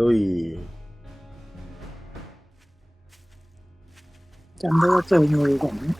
ลุยจำได้ว่าเจองูก่อนนะ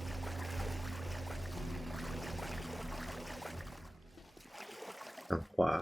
ทางขวา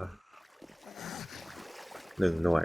หนึ่งหน่วย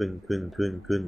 ขึ้นขึ้นขึ้นขึ้น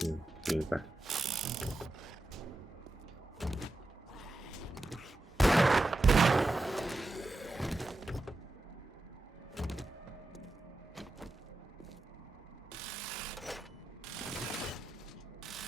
อืมยิงไป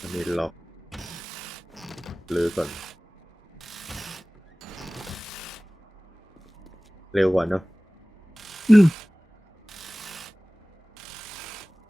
อันนี้ล็อก ลือก่อน เร็วกว่าเนอะอืม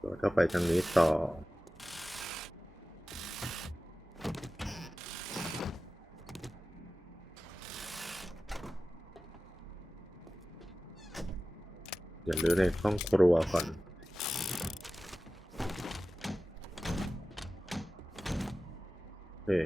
แล้วก็ไปทางนี้ต่ออย่าลือในห้องครัวก่อน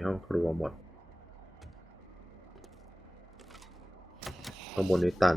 ห้องครัวหมด ข้างบนนี้ตัน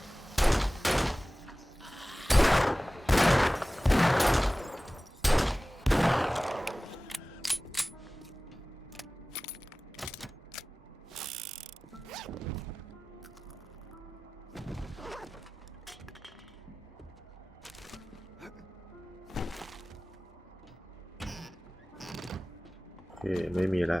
ไม่มีละ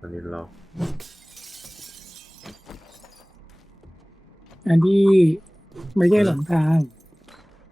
อันนี้ล็อกอันที่ไม่ใช่หลงทาง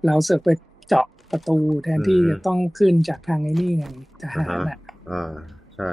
เราเสือกไปเจาะประตูแทนที่จะต้องขึ้นจากทางไอ้นี่ไงทหารอะอ่า ใช่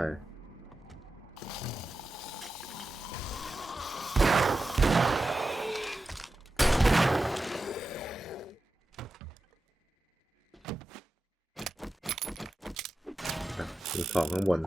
อะมีของข้างบน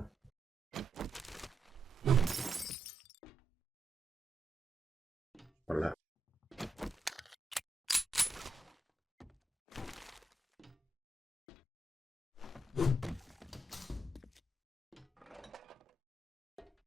หมดละ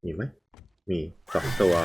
มีไหม มีสองตัว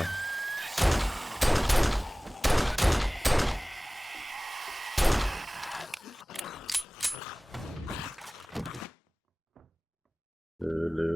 หรือหรือ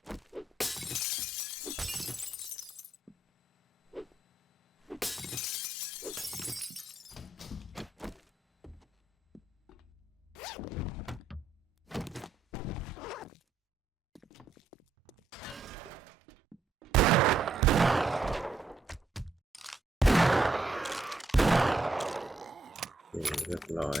โอเคเรียบร้อย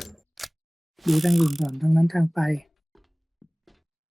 ดูทางอื่นก่อนทางนั้นทางไป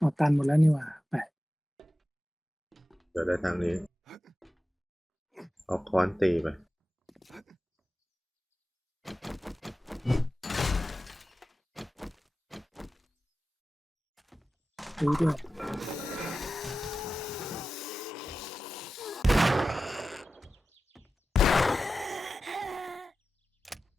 ออกตันหมดแล้วนี่หว่าไปเดี๋ยวได้ทางนี้ เอาค้อนตีไปดูด้วย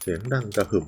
เสียงดังกระหึ่ม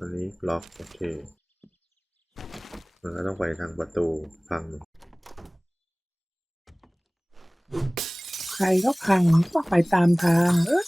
อันนี้ล็อกโอเค มันก็ต้องไปทางประตูพัง ใครก็พังก็ไปตามทางเออ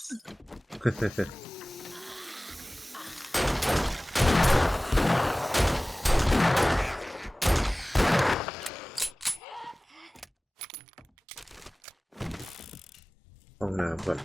ห้องน้ำก่อน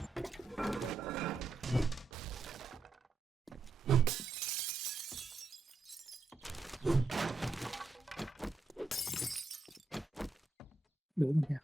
ดูมันเนี่ย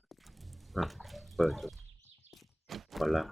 อะ เปิด ก่อนละ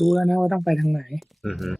รู้แล้วนะว่าต้องไปทางไหน อือฮึ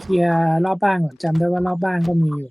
เคลียร์รอบบ้านก่อนจำได้ว่ารอบบ้านก็มีอยู่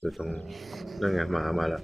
อยู่ตรงนั่นไงหมามาแล้ว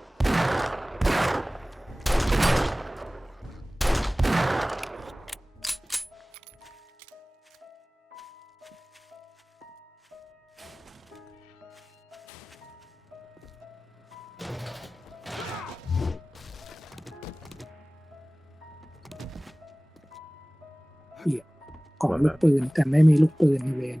ของลูกปืน แต่ไม่มีลูกปืนในเวร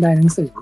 ได้หนังสือ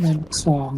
ได้ซอง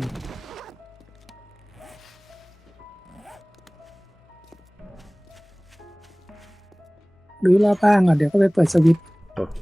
หรือรอบบ้างอะเดี๋ยวก็ไปเปิดสวิตช์โอเค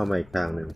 อ้อมมาอีกทางหนึ่ง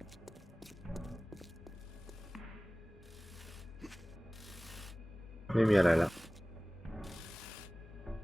ไม่มีอะไรแล้ว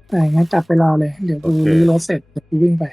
แต่งั้นกลับไปรอเลย เดี๋ยวกูโอเค รื้อรถเสร็จเดี๋ยวกูวิ่งไป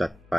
จัดไป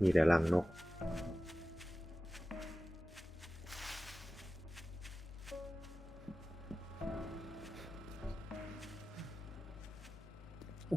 มีแต่รังนก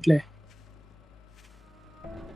เลย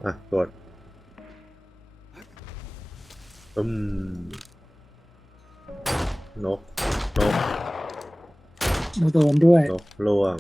อะกดอืมนก นก มาโดนด้วย นกล่วง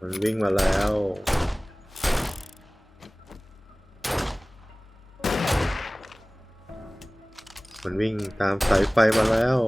มันวิ่งมาแล้วมันวิ่งตามสายไฟมาแล้ว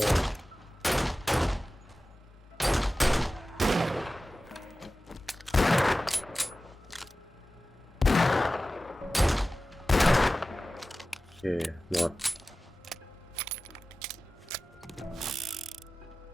เคหมด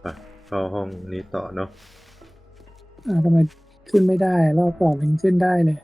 ไปเข้าห้องนี้ต่อเนาะอ่าทำไมขึ้นไม่ได้ รอบก่อนมันขึ้นได้เลย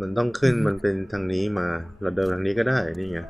มันต้องขึ้นมันเป็นทางนี้มา เราเดินทางนี้ก็ได้ นี่ไง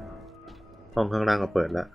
ห้องข้างล่างก็เปิดแล้ว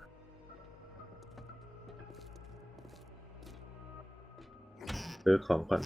ซื้อของก่อน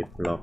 ลิฟต์ล็อก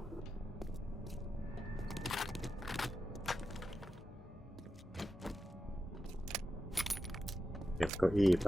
เก็บเก้าอี้ไป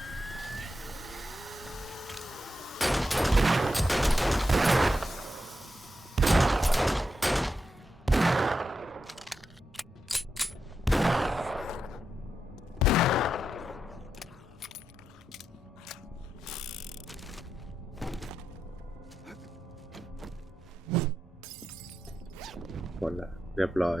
รียบร้อย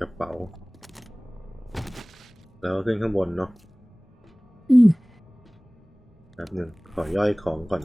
กระเป๋า แล้วขึ้นข้างบนเนาะครับหนึ่งขอย่อยของก่อน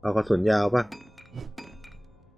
เอากระสุนยาวป่ะ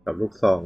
กับลูกซอง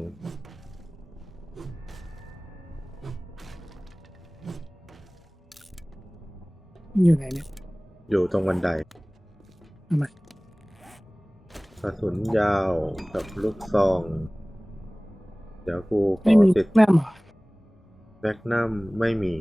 อยู่ไหนเนี่ย อยู่ตรงบันไดทำไมกระสุนยาวกับลูกซอง เดี๋ยวกูขไม่อมีติดแม่หมอแมกนัมไม่มี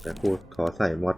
เดี๋ยวกูขอใส่มอด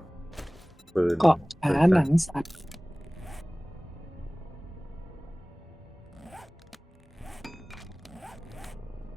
ปืนเกาะขาหนังสัตว์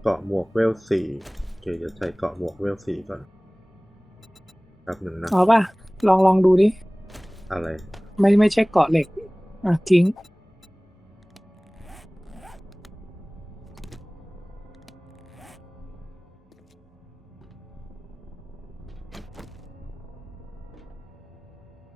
เกาะหมวกเวลสี่โอเคจะใส่เกาะหมวกเวลสี่ก่อนแป๊บหนึ่งนะ เอาป่ะ ลองลองดูดิ อะไร ไม่ไม่ใช่เกาะเหล็ก อะทิ้ง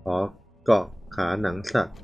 ขอเกาะขาหนังสัตว์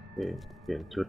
โอเคเปลี่ยนชุด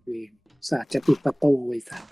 เวรศาสตร์จะปิดประตูไว้สัตว์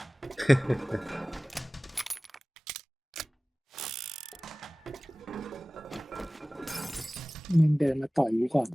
มันเดินมาต่อยกูก่อน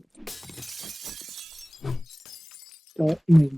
โต๊ะหนึ่ง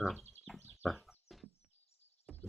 อ้าวไป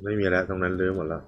ไม่มีแล้วตรงนั้นลื้อหมดแล้ว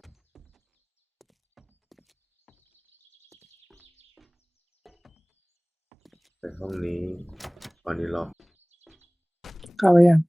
แต่ห้องนี้ตอนนี้ล็อก เข้าไปยัง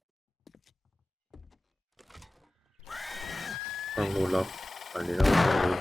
ห้องนู้นล็อกตอนนี้ต้องห้องนี้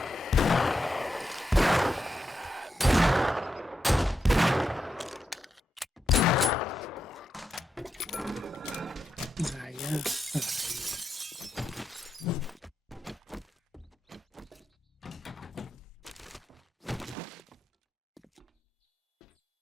หายยากหาย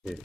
เอ๊ะ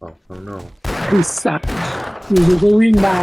ออกข้างนอกไอ้สัตว์ อยู่ๆก็วิ่งมา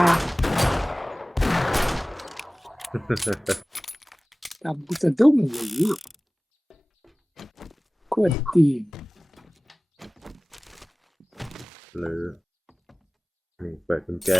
ทำกูสะดุ้งหรือโคตรตีนหรือนี่เปิดกุญแจ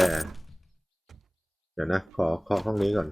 เดี๋ยวนะ ขอเคาะห้องนี้ก่อน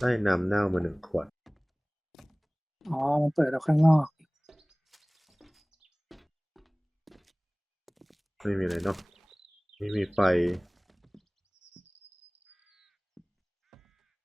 ได้นำเน่ามาหนึ่งขวด อ๋อ มันเปิดออกข้างนอก ไม่มีอะไรเนาะไม่มีไฟ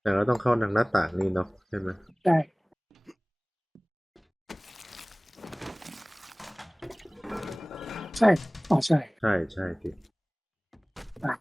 แต่เราต้องเข้าทางหน้าต่างนี่เนาะใช่ไหมได้ใช่อ๋อใช่ ใช่ใช่สิอะ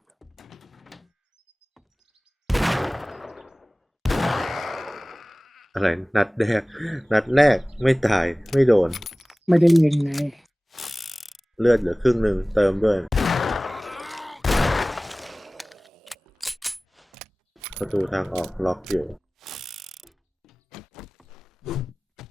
อะไรนัดแรก นัดแรกไม่ตายไม่โดน ไม่ได้เล็งไง เลือดเหลือครึ่งหนึ่งเติมด้วยประตูทางออกล็อกอยู่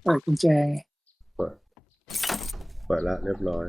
เปิดกุญแจ เปิด เปิดแล้วเรียบร้อย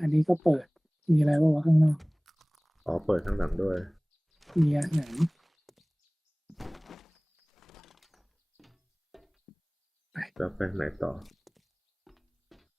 อันนี้ก็เปิด มีอะไรบ้างวะข้างนอก อ๋อ เปิดข้างหลังด้วย มีอันไหนแล้วไปไหนต่อ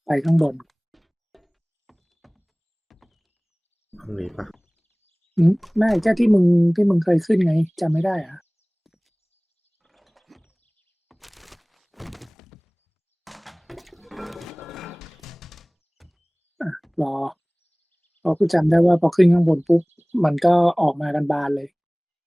ไปข้างบน ห้องนี้ปะหืมไม่แค่ที่มึงที่มึงเคยขึ้นไงจำไม่ได้อะอะรอเพราะกูจำได้ว่าพอขึ้นข้างบนปุ๊บ มันก็ออกมากันบานเลย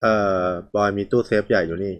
เอ่อบอยมีตู้เซฟใหญ่อยู่นี่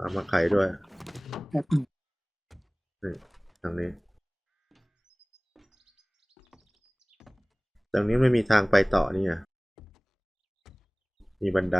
เอามาไขด้วยแป๊บหนึงทางนี้ ตรงนี้ไม่มีทางไปต่อนี่ไงมีบันได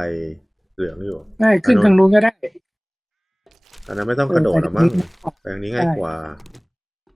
เหลืองอยู่ง่ายขึ้นอันนู้นทางนู้นก็ได้อันนั้นไม่ต้องกระโดดหรอมั้งเออไปทางนี้ง่ายกว่า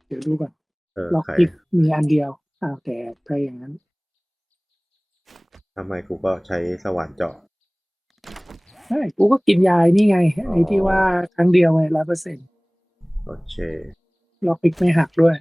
เดี๋ยวดูก่อนเออล็อกไขพิกมีอันเดียวอ้าวแต่ถ้าอย่างนั้นทำไมกูก็ใช้สว่านเจาะใช่กูก็กินยายนี่ไงไอ้ที่ว่าครั้งเดียวไงร้อยเปอร์เซ็นต์โอเคล็อกพิกไม่หักด้วย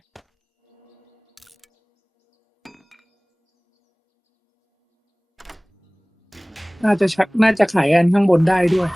น่าจะชักน่าจะไขอันข้างบนได้ด้วย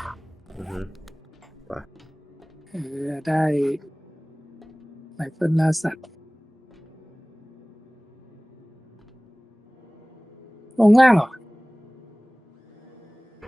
อือฮึเออได้ไรเฟิลล่าสัตว์ลงล่างเหรอ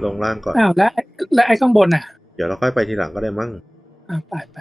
ลงล่างก่อน อ้าวแล้วแล้วไอ้ข้างบนอะ เดี๋ยวเราค่อยไปทีหลังก็ได้มั้ง อะไปไป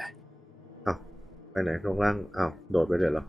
ไปไหนลงล่าง อ้าว โดดไปเลยเหรอ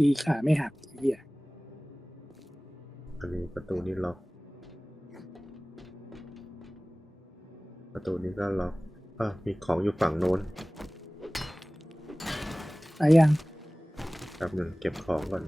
ดีขาไม่หักไอ้เหี้ยอันนี้ประตูนี้ล็อก ประตูนี้ก็ล็อกอะมีของอยู่ฝั่งโน้นไปยังแป๊บหนึ่งเก็บของก่อน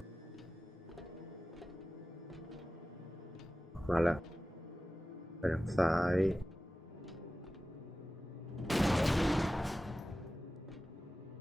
มาแล้วไปทางซ้าย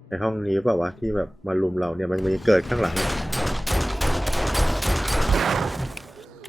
ในห้องนี้เปล่าวะที่แบบมาลุมเราเนี่ยมันมีเกิดข้างหลัง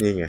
นี่ไง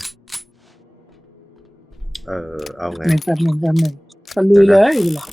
เออเอาไง ในแป๊บหนึ่งแป๊บหนึ่ง ก็ลุยเลยหรอ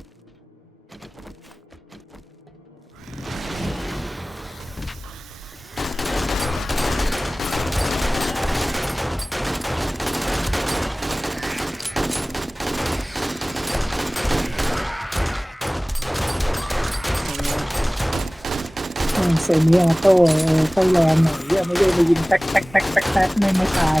เซมิออโต้เออต้องรอหน่อยเหี้ยไม่ได้มายิงแป๊กแป๊กแป๊กแป๊กแป๊กไม่ไม่ตาย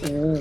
เออ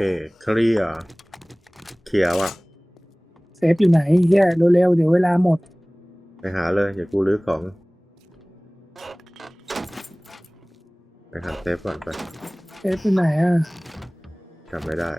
เอเคลียร์เขียวอะ เซฟอยู่ไหนเฮียเร็วๆเดี๋ยวเวลาหมด ไปหาเลยอย่ากูรื้อของ ไปหาเซฟก่อนไปเซฟอยู่ไหนอะจำไม่ได้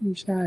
ไม่ใช่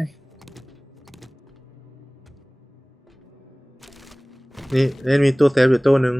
นี่เล่นมีตู้เซฟอยู่ตู้หนึ่ง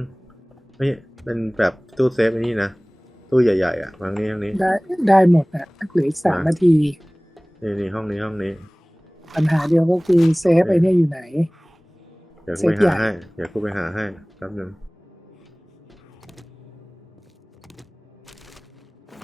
ไม่เป็นแบบตู้เซฟไอ้นี่นะ ตู้ใหญ่ๆอะวางนี้ทางนี้ ได้ได้หมดอะเหลืออีกสามมานาที นี่นี่ห้องนี้ห้องนี้ ปัญหาเดียวก็คือเซฟไอ้เนี่ยอยู่ไหน เดี๋ยวกูไปเซฟใหญ่หาให้ เดี๋ยวกูไปหาให้แป๊บหนึง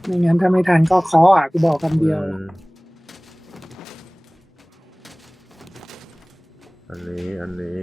ไม่งั้นถ้าไม่ทันก็เคาะอะกูบอกคำเดียวอืมอันนี้อันนี้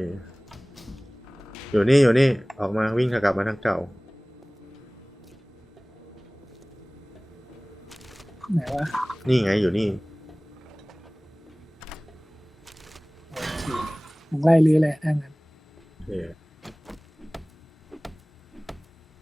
อยู่นี่อยู่นี่ ออกมาวิ่งกลับมาทางเก่า ไหนวะนี่ไงอยู่นี่ผมไล่ลื้อเลยถ้างั้นโอเค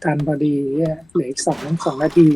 ทันพอดีเหี้ยเหลืออีกสองสองนาที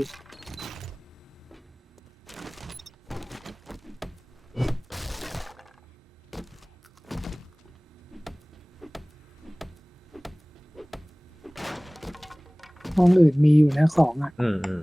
ห้องอื่นมีอยู่นะของอะ อืมอืม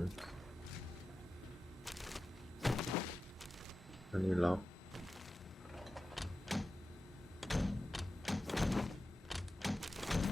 อันนี้ล็อก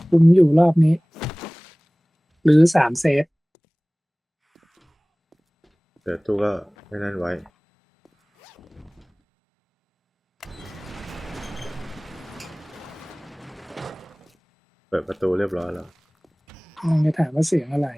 คุมอยู่รอบนี้ หรือสามเซฟเดี๋ยวตู้ก็ไม่นั่นไว้ เปิดประตูเรียบร้อยแล้ว กำลังจะถามว่าเสียงอะไร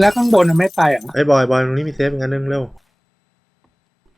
แล้วข้างบนมันไม่ไปเหรอไอ้บอยบอยตรงนี้มีเซฟอีกอันนึงเร็ว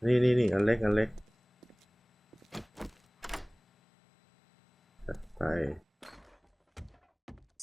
นี่นี่นี่อันเล็กอันเล็กจัดไป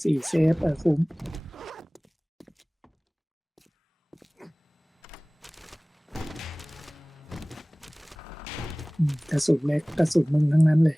สี่เซฟเออคุ้มอืมกระสุนเล็กกระสุนมึงทั้งนั้นเลย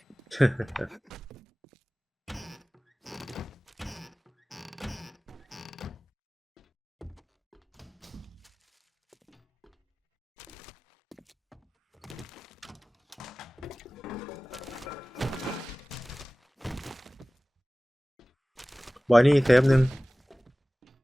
บอยนี่เซฟหนึ่ง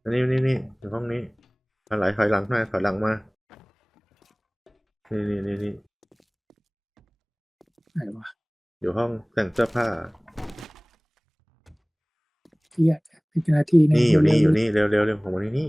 อันนี้นี่นี่อยู่ห้องนี้อันไหลถอยหลังมาถอยหลังมา นี่นี่นี่นี่ไหนวะอยู่ห้องแต่งเสื้อผ้า เทียอีกนาทีหงนี่อยู่นี่อยู่เร็วนี่เร็วเร็วเร็วของวันนี้นี่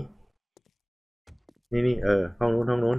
นี่นี่เออห้องนู้นห้องนู้น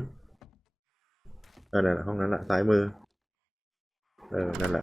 เออนั่นแหละห้องนั้นแหละซ้ายมือ เออนั่นแหละ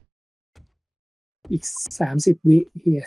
ๆอีกสามสิบวิเฮีย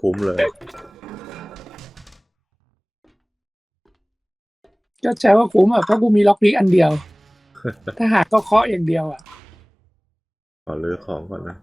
คุ้มเลย ก็ใช้ว่าคุ้มอะเพราะกูมีล็อกพิกอันเดียว ถ้าหากก็เคาะอย่างเดียวอะ ขอรื้อของก่อนนะ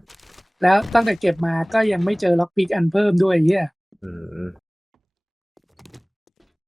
แล้วตั้งแต่เก็บมาก็ยังไม่เจอล็อกพิกอันเพิ่มด้วยเฮียอืม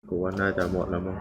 กูว่าน่าจะหมดแล้วมั้ง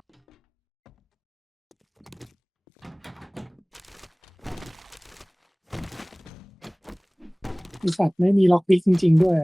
ไอสัตว์ไม่มีล็อกพิกจริง ๆ ด้วย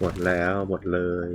หมดแล้วหมดเลย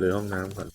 หรือห้องน้ำก่อน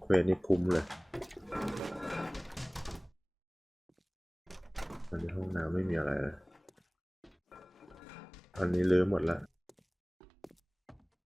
เควสนี่คุ้มเลยอันนี้ห้องน้ำไม่มีอะไรเลยอันนี้ลื้อหมดล้ว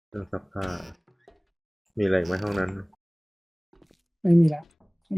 เครื่องซักผ้า มีอะไรไหมห้องนั้น ไม่มีละ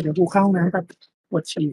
เดี๋ยวกูเข้าห้องน้ำแบบปวดฉี่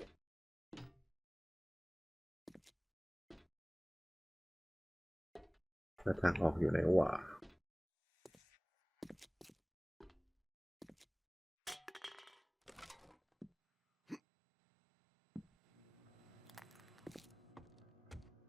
แล้วทางออกอยู่ไหนวะ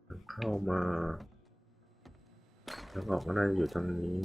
ทางเข้ามาทางออกก็น่าจะอยู่ทางนี้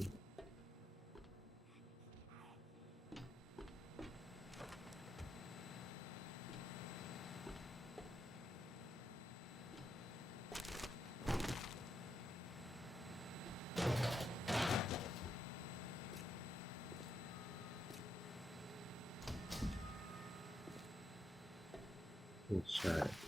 ไ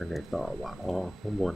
ไปไหนต่อวะอ๋อข้างบน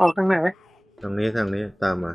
ออกทางไหน ทางนี้ทางนี้ตามมา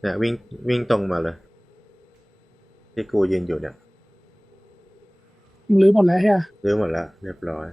เนี่ยวิ่งวิ่งตรงมาเลย ที่กูยืนอยู่เนี่ยมึงรื้อหมดแล้วใช่ไหมรื้อหมดแล้วเรียบร้อย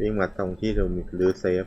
วิ่งมาตรงที่เรามีรื้อเซฟ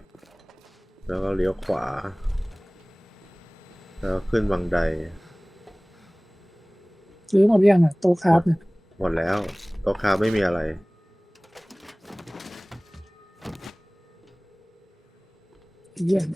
แล้วก็เลี้ยวขวา แล้วก็ขึ้นบังไดรื้อหมดหรือยังอะโต๊ะคราฟเนี่ยหมดแล้วโต๊ะคาไม่มีอะไร เยี่ยม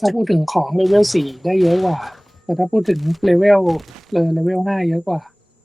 ถ้าพูดถึงของเลเวลสี่ได้เยอะกว่า แต่ถ้าพูดถึงเลเวลเลยเลเวลห้าเยอะกว่า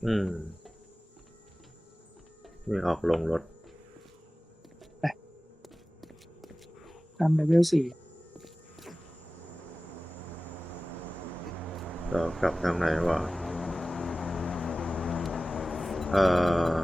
อืมนี่ออกลงรถตามเลเวลสี่ เรากลับทางไหนวะเอ่อ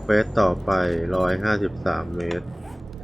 เควสต่อไปร้อยห้าสิบสามเมตร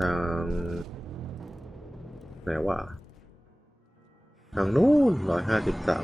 ทาง ไหนวะ ทางนู้นร้อยห้าสิบสาม